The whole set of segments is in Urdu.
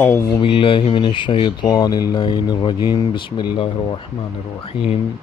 أعوذ بالله من الشيطان اللعين الرجيم. بسم الله الرحمن الرحيم.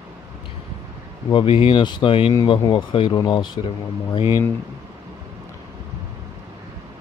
وبه نستعين وهو خير ناصر ومعين.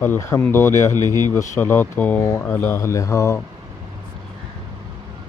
الحمد لأهله والصلاة على أهلها.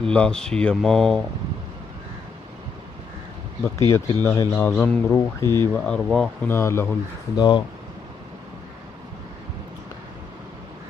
لا سيما. بقية الله العظم، روحي وأرواحنا له الفداء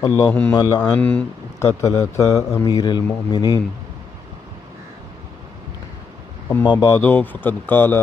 اللهم لعن قتلة أمير المؤمنين. أما بعد فقد قال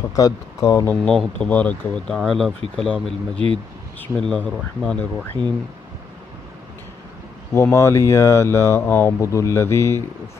فقد قال الله تبارك وتعالى في كلام المجيد بسم الله الرحمن الرحيم. وما لي لا أعبد الذي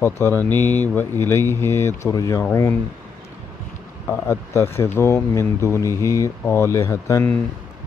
فطرني وإليه ترجعون. أتخذ من دونه آلهة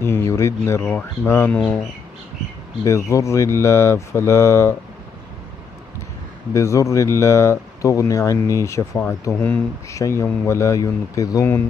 إن يردن الرحمن بضر لا فلا بضر لا تغن عني شفاعتهم شيئا ولا ينقذون.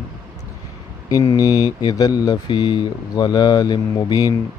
إني إذا لفي ضلال مبين.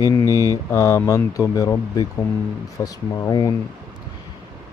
إني آمنت بربكم فاسمعون.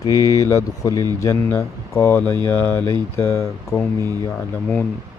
قيل ادخل الجنة قال يا ليت قومي يعلمون.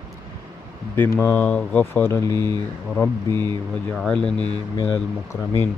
بما غفر لي ربي وجعلني من المكرمين.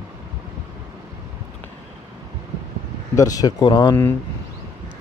درس قرآن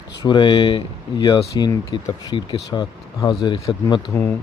سورہ یاسین کی تفسیر کے ساتھ حاضر خدمت ہوں۔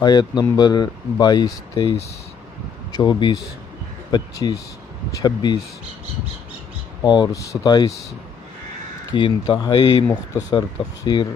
آیت نمبر بائیس، تیئیس، چوبیس، پچیس، چھبیس اور ستائیس کی انتہائی مختصر تفسیر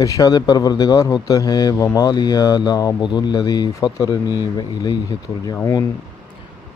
ارشاد پروردگار ہوتا ہے ومالیہ لعبد الذی فطرنی و الیہ ترجعون۔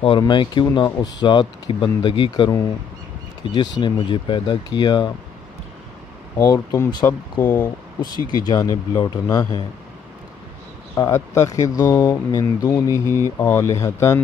اور میں کیوں نہ اس ذات کی بندگی کروں کہ جس نے مجھے پیدا کیا، اور تم سب کو اسی کی جانب لوٹنا ہے۔ اتخذ من دونه آلهة؟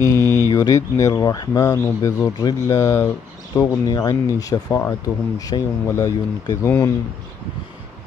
إن يردن الرحمن بضر لا تغني عني شفاعتهم شيئا ولا ينقذون۔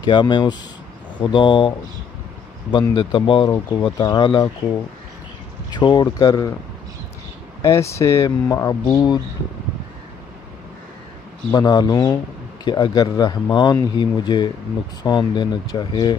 کیا میں اس خدا بند تبارک و تعالی کو چھوڑ کر ایسے معبود بنا لوں کہ اگر رحمان ہی مجھے نقصان دینا چاہے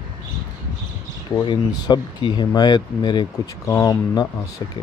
تو ان سب کی حمایت میرے کچھ کام نہ آ سکے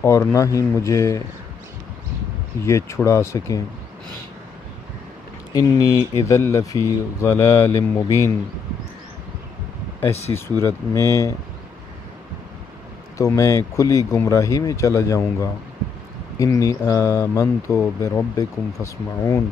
اور نہ ہی مجھے یہ چھڑا سکیں۔ انی اذل فی ضلال مبین۔ ایسی صورت میں تو میں کھلی گمراہی میں چلا جاؤں گا۔ انی آمنت بربکم فاسمعون۔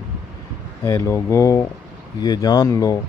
اے لوگو، یہ جان لو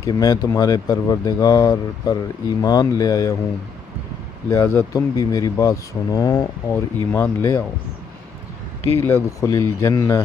کہ میں تمہارے پروردگار پر ایمان لے آیا ہوں۔ لہذا تم بھی میری بات سنو اور ایمان لے آؤ۔ قیل ادخل الجنہ۔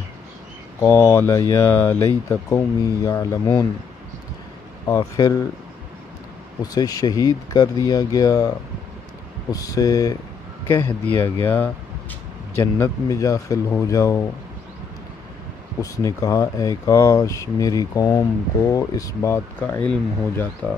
قال یا لیت قومی یعلمون آخر اسے شہید کر دیا گیا اس سے کہہ دیا گیا، جنت میں داخل ہو جاؤ۔ اس نے کہا، اے کاش میری قوم کو اس بات کا علم ہو جاتا۔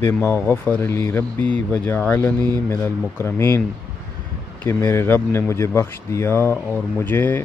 بما غفر لی ربی وجعلنی من المکرمین، کہ میرے رب نے مجھے بخش دیا اور مجھے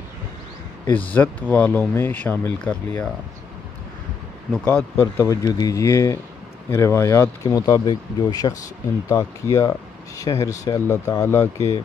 عزت والوں میں شامل کر لیا۔ نکات پر توجہ دیجیے روایات کے مطابق جو شخص انتاکیہ شہر سے اللہ تعالیٰ کے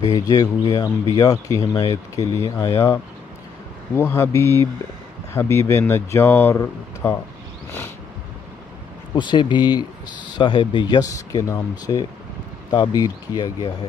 بھیجے ہوئے انبیاء کی حمایت کے لیے آیا، وہ حبیب حبیب نجار تھا۔ اسے بھی صاحب یس کے نام سے تعبیر کیا گیا ہے۔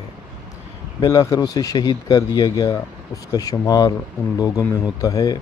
بالآخر اسے شہید کر دیا گیا۔ اس کا شمار ان لوگوں میں ہوتا ہے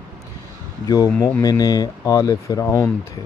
جو مومن آل فرعون تھے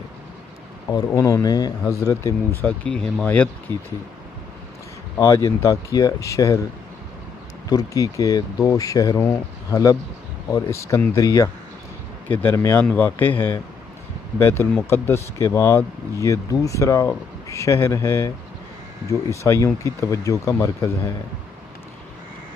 اور انہوں نے حضرت موسیٰ کی حمایت کی تھی۔ آج انتاکیہ شہر ترکی کے دو شہروں حلب اور اسکندریہ کے درمیان واقع ہے۔ بیت المقدس کے بعد یہ دوسرا شہر ہے جو عیسائیوں کی توجہ کا مرکز ہے۔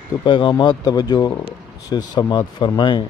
تو پیغامات توجہ سے سماعت فرمائیں۔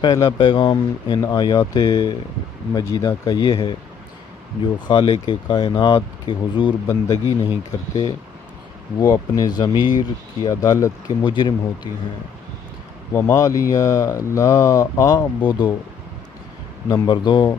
پہلا پیغام ان آیات مجیدہ کا یہ ہے، جو خالق کائنات کے حضور بندگی نہیں کرتے، وہ اپنے ضمیر کی عدالت کے مجرم ہوتی ہیں۔ ومالیہ لا آبدو نمبر دو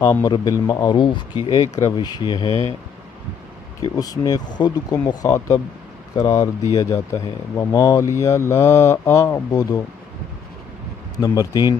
عامر بالمعروف کی ایک روش یہ ہے کہ اس میں خود کو مخاطب قرار دیا جاتا ہے۔ ومالیہ لا آبدو نمبر تین،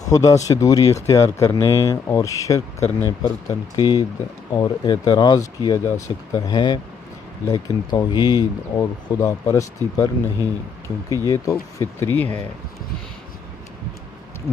خدا سے دوری اختیار کرنے اور شرک کرنے پر تنقید اور اعتراض کیا جا سکتا ہے، لیکن توحید اور خدا پرستی پر نہیں، کیونکہ یہ تو فطری ہے۔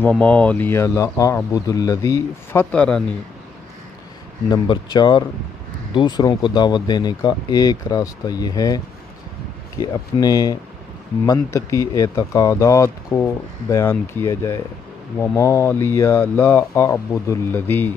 ومالیہ لا اعبد الذی فطرنی نمبر چار دوسروں کو دعوت دینے کا ایک راستہ یہ ہے کہ اپنے منطقی اعتقادات کو بیان کیا جائے۔ ومالیہ لا اعبد الذی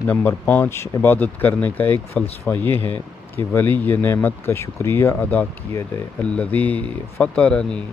نمبر پانچ، عبادت کرنے کا ایک فلسفہ یہ ہے کہ ولی نعمت کا شکریہ ادا کیا جائے۔ الذی فطرنی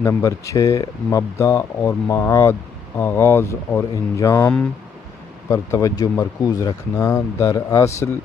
نمبر چھ، مبدا اور معاد، آغاز اور انجام۔ پر توجہ مرکوز رکھنا در اصل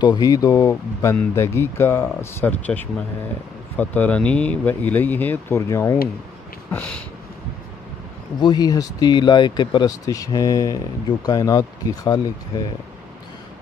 توحید و بندگی کا سرچشمہ ہے۔ فطرنی و الیہ ترجعون۔ وہی ہستی لائق پرستش ہیں جو کائنات کی خالق ہے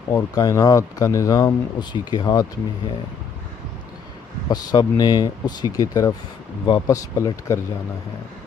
اور کائنات کا نظام اسی کے ہاتھ میں ہے۔ بس سب نے اسی کی طرف واپس پلٹ کر جانا ہے۔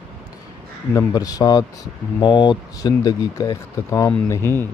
نمبر سات، موت زندگی کا اختتام نہیں،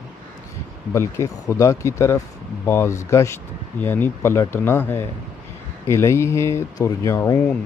بلکہ خدا کی طرف بازگشت یعنی پلٹنا ہے۔ الیہ ترجعون۔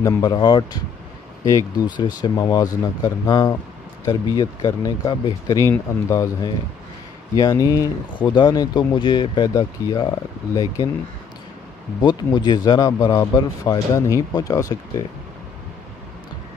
نمبر آٹھ، ایک دوسرے سے موازنہ کرنا، تربیت کرنے کا بہترین انداز ہے۔ یعنی خدا نے تو مجھے پیدا کیا، لیکن بت مجھے ذرا برابر فائدہ نہیں پہنچا سکتے۔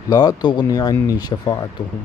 لا تغنی عنی شفاعتہم۔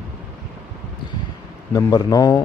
نمبر نو،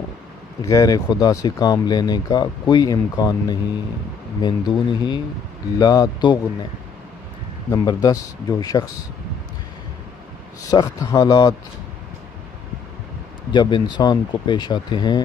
غیر خدا سے کام لینے کا کوئی امکان نہیں، من دون ہی لا تغن۔ نمبر دس، جو شخص سخت حالات جب انسان کو پیش آتے ہیں،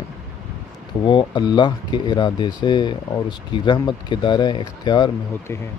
تو وہ اللہ کے ارادے سے اور اس کی رحمت کے دائرہ اختیار میں ہوتے ہیں۔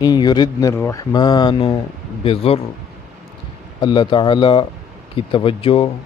ان یردن الرحمن بذر اللہ تعالیٰ کی توجہ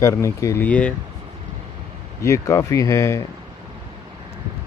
کرنے کے لیے یہ کافی ہے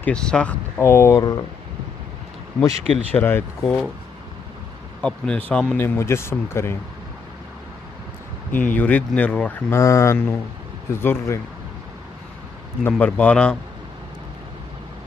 کہ سخت اور مشکل شرائط کو اپنے سامنے مجسم کریں۔ ان یردن الرحمن بذر نمبر بارہ،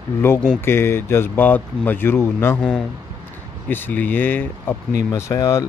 لوگوں کے جذبات مجروح نہ ہوں، اس لیے اپنی مسائل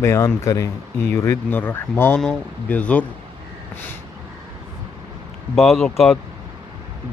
بیان کریں۔ یردن الرحمن و بزر بعض اوقات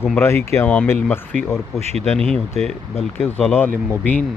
گمراہی کے عوامل مخفی اور پوشیدہ نہیں ہوتے، بلکہ ضلال مبین،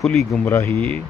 کھلی گمراہی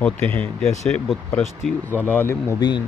ہوتے ہیں، جیسے بت پرستی ضلال مبین۔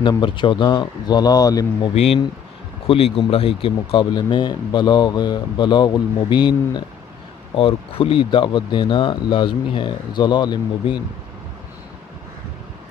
نمبر چودہ، ضلال مبین، کھلی گمراہی کے مقابلے میں بلاغ بلاغ المبین اور کھلی دعوت دینا لازمی ہے۔ ضلال مبین۔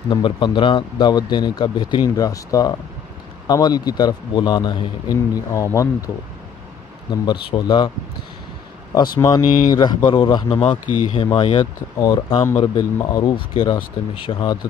نمبر پندرہ، دعوت دینے کا بہترین راستہ عمل کی طرف بلانا ہے۔ انی آمن تو نمبر سولہ، آسمانی رہبر و رہنما کی حمایت اور عامر بالمعروف کے راستے میں شہادت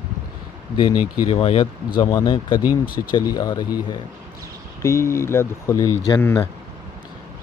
دینے کی روایت زمانہ قدیم سے چلی آ رہی ہے۔ قیل ادخل الجنہ۔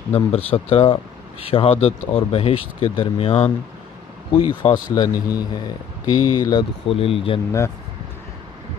نمبر سترہ، شہادت اور بہشت کے درمیان کوئی فاصلہ نہیں ہے۔ قیل ادخل الجنہ۔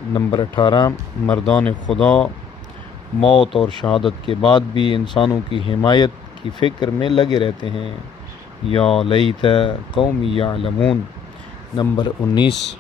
نمبر اٹھارہ، مردان خدا۔ موت اور شہادت کے بعد بھی انسانوں کی حمایت کی فکر میں لگے رہتے ہیں۔ یا لیت قومی یعلمون۔ نمبر انیس،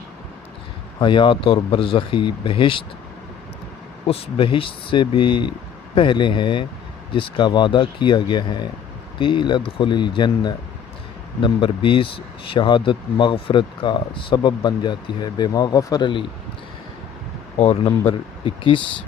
حیات اور برزخی بہشت۔ اس بہشت سے بھی پہلے ہے جس کا وعدہ کیا گیا ہے۔ قیل ادخل الجنہ۔ نمبر بیس، شہادت مغفرت کا سبب بن جاتی ہے بے مغفر علی۔ اور نمبر اکیس،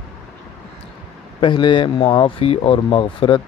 پہلے معافی اور مغفرت،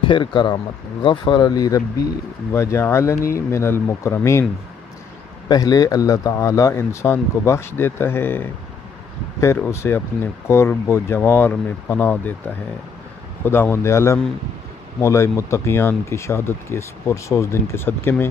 پھر کرامت۔ غفر علی ربی وجعلنی من المکرمین۔ پہلے اللہ تعالی انسان کو بخش دیتا ہے، پھر اسے اپنے قرب و جوار میں پناہ دیتا ہے۔ خدا مند عالم مولا متقیان کی شہادت کے اس پرسوز دن کے صدقے میں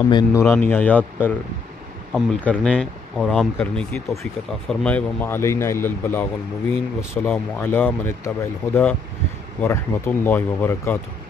ہمیں نورانی آیات پر عمل کرنے اور عام کرنے کی توفیق عطا فرمائے۔ وما علینا الا البلاغ المبین۔ والسلام علی من اتبع الہدا ورحمۃ اللہ وبرکاتہ۔